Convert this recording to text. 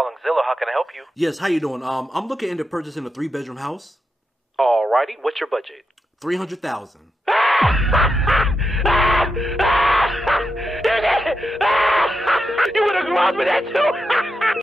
calling Zillow. How can I help you? Yes, how you doing? Um, I'm looking into purchasing a three bedroom house. Alrighty. What's your budget? Three hundred thousand. you would have with that too.